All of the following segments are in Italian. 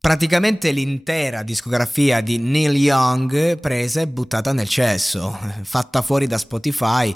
Praticamente l'intera discografia di Neil Young presa e buttata nel cesso, fatta fuori da Spotify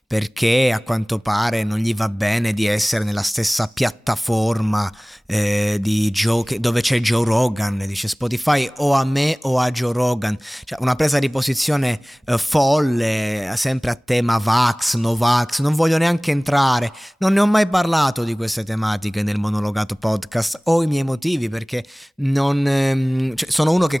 perché a quanto pare non gli va bene di essere nella stessa piattaforma eh, Joe, dove c'è Joe Rogan, dice Spotify o a me o a Joe Rogan, cioè una presa di posizione eh, folle, sempre a tema Vax, no Vax, non voglio neanche entrare, non ne ho mai parlato di queste tematiche nel monologato podcast, ho i miei motivi perché non, ehm, cioè, sono uno che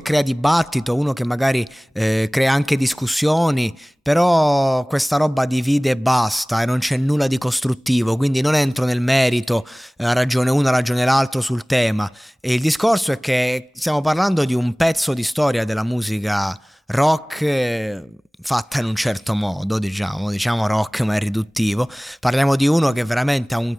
crea dibattito, uno che magari eh, crea anche discussioni, però questa roba divide basta e non c'è nulla di costruttivo, quindi non entro nel merito, eh, ragione una, ragione l'altro sul tema. E il discorso è che stiamo parlando di un pezzo di storia della musica rock eh, fatta in un certo modo, diciamo, diciamo rock ma è riduttivo. Parliamo di uno che veramente ha un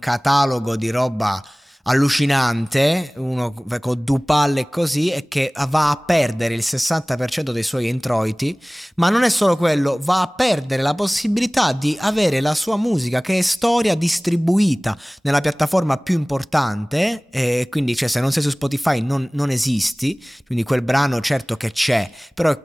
catalogo di roba allucinante, uno con due palle così, e che va a perdere il 60% dei suoi introiti, ma non è solo quello, va a perdere la possibilità di avere la sua musica che è storia distribuita nella piattaforma più importante, e quindi cioè, se non sei su Spotify non, non esisti, quindi quel brano certo che c'è, però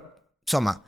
insomma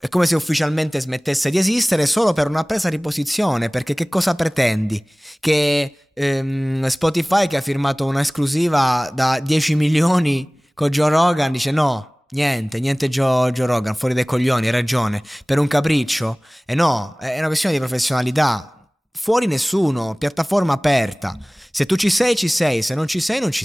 è come se ufficialmente smettesse di esistere solo per una presa di posizione, perché che cosa pretendi? Che ehm, Spotify che ha firmato un'esclusiva da 10 milioni con Joe Rogan dice no, niente, niente Joe, Joe Rogan, fuori dai coglioni, hai ragione, per un capriccio. E no, è una questione di professionalità. Fuori nessuno, piattaforma aperta. Se tu ci sei, ci sei, se non ci sei, non ci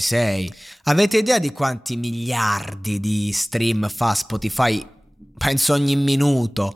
sei. Avete idea di quanti miliardi di stream fa Spotify penso ogni minuto.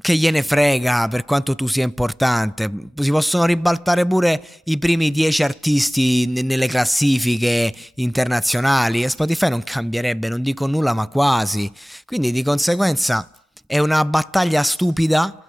Che gliene frega per quanto tu sia importante. Si possono ribaltare pure i primi dieci artisti nelle classifiche internazionali e Spotify non cambierebbe, non dico nulla, ma quasi. Quindi di conseguenza è una battaglia stupida.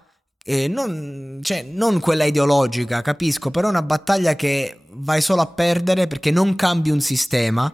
Eh, non, cioè, non quella ideologica, capisco, però è una battaglia che vai solo a perdere perché non cambi un sistema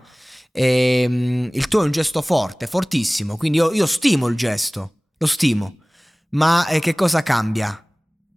e, um, il tuo è un gesto forte, fortissimo, quindi io, io stimo il gesto, lo stimo. Ma eh, che cosa cambia?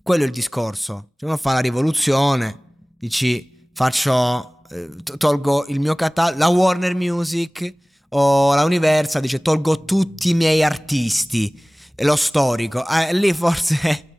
Quello è il discorso. Se uno fa la rivoluzione, dici faccio, eh, tolgo il mio catalogo, la Warner Music o la Universal dice tolgo tutti i miei artisti, lo storico. Eh, lì forse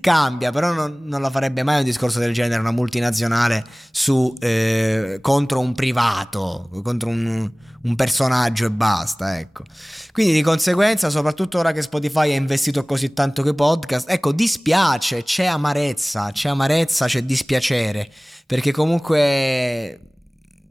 cambia, però non, non, la farebbe mai un discorso del genere una multinazionale su, eh, contro un privato, contro un, un, personaggio e basta, ecco. Quindi di conseguenza, soprattutto ora che Spotify ha investito così tanto che podcast, ecco, dispiace, c'è amarezza, c'è amarezza, c'è dispiacere, perché comunque,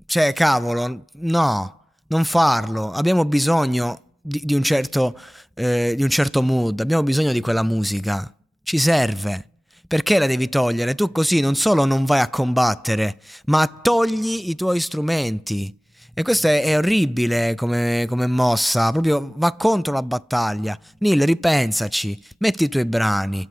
cioè, cavolo, no, non farlo, abbiamo bisogno di, di un certo... Eh, di un certo mood, abbiamo bisogno di quella musica ci serve. Perché la devi togliere? Tu così non solo non vai a combattere, ma togli i tuoi strumenti. E questo è, è orribile come, come, mossa, proprio va contro la battaglia. Neil, ripensaci, metti i tuoi brani,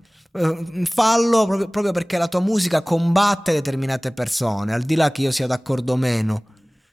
uh, fallo proprio, proprio, perché la tua musica combatte determinate persone, al di là che io sia d'accordo o meno,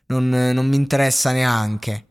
non, non mi interessa neanche.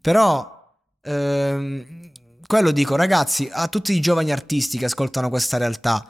Però ehm, quello dico, ragazzi, a tutti i giovani artisti che ascoltano questa realtà,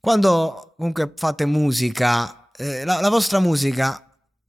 quando comunque fate musica, eh, la, la vostra musica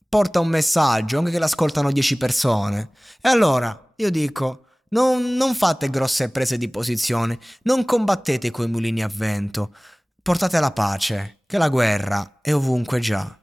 porta un messaggio, anche che l'ascoltano 10 persone. E allora, io dico, non, non, fate grosse prese di posizione, non combattete coi mulini a vento, portate la pace, che la guerra è ovunque già.